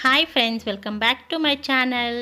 Hi friends welcome back to my channel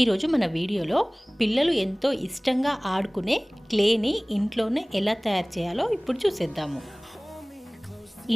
ఈరోజు మన వీడియోలో పిల్లలు ఎంతో ఇష్టంగా ఆడుకునే క్లేని ఇంట్లోనే ఎలా తయారు చేయాలో ఇప్పుడు చూసేద్దాము.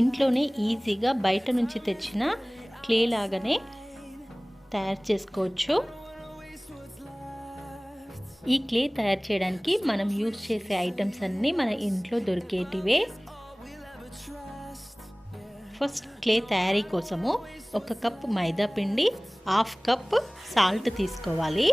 ఇంట్లోనే ఈజీగా బయట నుంచి తెచ్చిన క్లే లాగానే తయారు చేసుకోవచ్చు. ఈ క్లే తయారు చేయడానికి మనం యూజ్ చేసే ఐటమ్స్ అన్నీ మన ఇంట్లో దొరికేటివే. ఫస్ట్ క్లే తయారీ కోసము ఒక కప్ మైదా పిండి హాఫ్ కప్ సాల్ట్ తీసుకోవాలి.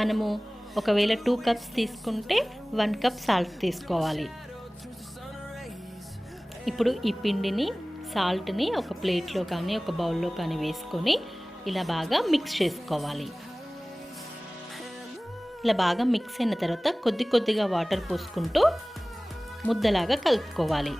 మనము ఒకవేళ టూ కప్స్ తీసుకుంటే వన్ కప్ సాల్ట్ తీసుకోవాలి. ఇప్పుడు ఈ పిండిని సాల్ట్ని ఒక ప్లేట్లో కానీ ఒక బౌల్లో కానీ వేసుకొని ఇలా బాగా మిక్స్ చేసుకోవాలి. ఇలా బాగా మిక్స్ అయిన తర్వాత కొద్ది కొద్దిగా వాటర్ పోసుకుంటూ ముద్దలాగా కలుపుకోవాలి.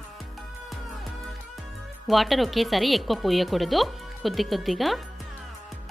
వాటర్ ఒకేసారి ఎక్కువ పోయకూడదు. కొద్ది కొద్దిగా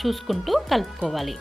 చూసుకుంటూ కలుపుకోవాలి.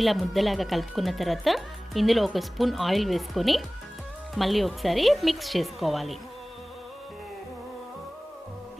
ఇలా ముద్దలాగా కలుపుకున్న తర్వాత ఇందులో ఒక స్పూన్ ఆయిల్ వేసుకొని మళ్ళీ ఒకసారి మిక్స్ చేసుకోవాలి.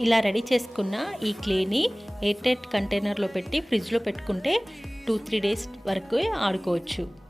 ఇలా రెడీ చేసుకున్న ఈ క్లేని ఎయిర్టైట్ కంటైనర్లో పెట్టి ఫ్రిడ్జ్లో పెట్టుకుంటే టూ త్రీ డేస్ వరకు ఆడుకోవచ్చు.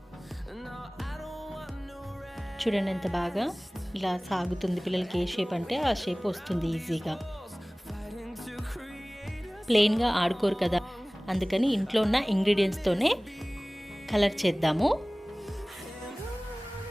చూడండి ఎంత బాగా ఇలా సాగుతుంది. పిల్లలకి ఏ షేప్ అంటే ఆ షేప్ వస్తుంది ఈజీగా. ప్లెయిన్గా ఆడుకోరు కదా. అందుకని ఇంట్లో ఉన్న ఇంగ్రీడియంట్స్తోనే కలర్ చేద్దాము.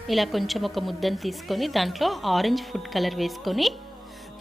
ఇలా కొంచెం ఒక ముద్దను తీసుకొని దాంట్లో ఆరెంజ్ ఫుడ్ కలర్ వేసుకొని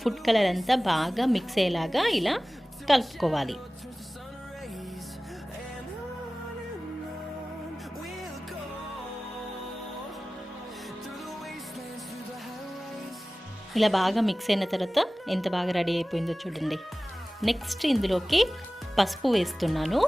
ఫుడ్ కలర్ అంతా బాగా మిక్స్ అయ్యేలాగా ఇలా కలుపుకోవాలి. ఇలా బాగా మిక్స్ అయిన తర్వాత ఎంత బాగా రెడీ అయిపోయిందో చూడండి. నెక్స్ట్ ఇందులోకి పసుపు వేస్తున్నాను.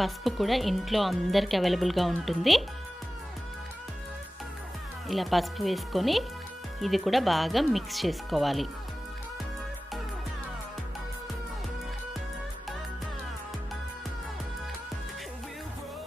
పసుపు కూడా ఇంట్లో అందరికి అవైలబుల్గా ఉంటుంది. ఇలా పసుపు వేసుకొని ఇది కూడా బాగా మిక్స్ చేసుకోవాలి.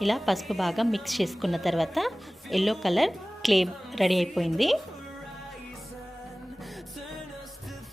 ఇలా పసుపు బాగా మిక్స్ చేసుకున్న తర్వాత ఎల్లో కలర్ క్లే రెడీ అయిపోయింది.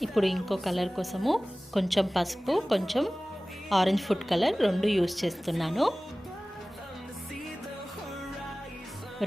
ఇప్పుడు ఇంకో కలర్ కోసము కొంచెం పసుపు కొంచెం ఆరెంజ్ ఫుడ్ కలర్ రెండు యూస్ చేస్తున్నాను.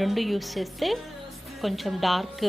రెండు యూస్ చేస్తే కొంచెం డార్క్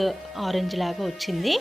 ఆరెంజ్ లాగా వచ్చింది.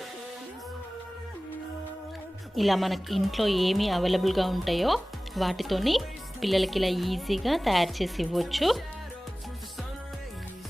ఇలా మనకి ఇంట్లో ఏమి అవైలబుల్గా ఉంటాయో వాటితోని పిల్లలకి ఇలా ఈజీగా తయారు చేసి ఇవ్వచ్చు.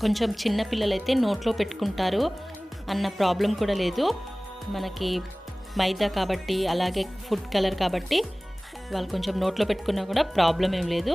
కొంచెం చిన్న పిల్లలైతే నోట్లో పెట్టుకుంటారు అన్న ప్రాబ్లం కూడా లేదు. మనకి మైదా కాబట్టి అలాగే ఫుడ్ కలర్ కాబట్టి వాళ్ళు కొంచెం నోట్లో పెట్టుకున్నా కూడా ప్రాబ్లం ఏం లేదు.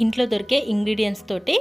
ఇంట్లో దొరికే ఇంగ్రీడియంట్స్ తోటి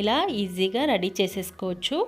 ఇలా ఈజీగా రెడీ చేసేసుకోవచ్చు.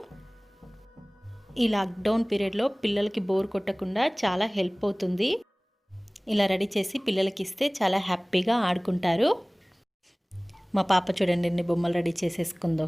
ఈ లాక్డౌన్ పీరియడ్లో పిల్లలకి బోర్ కొట్టకుండా చాలా హెల్ప్ అవుతుంది. ఇలా రెడీ చేసి పిల్లలకి ఇస్తే చాలా హ్యాపీగా ఆడుకుంటారు. మా పాప చూడండి ఎన్ని బొమ్మలు రెడీ చేసేసుకుందో.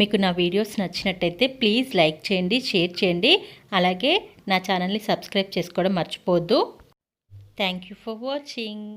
మీకు నా వీడియోస్ నచ్చినట్టయితే ప్లీజ్ లైక్ చేయండి షేర్ చేయండి. అలాగే నా ఛానల్ని సబ్స్క్రైబ్ చేసుకోవడం మర్చిపోవద్దు. Thank you for watching.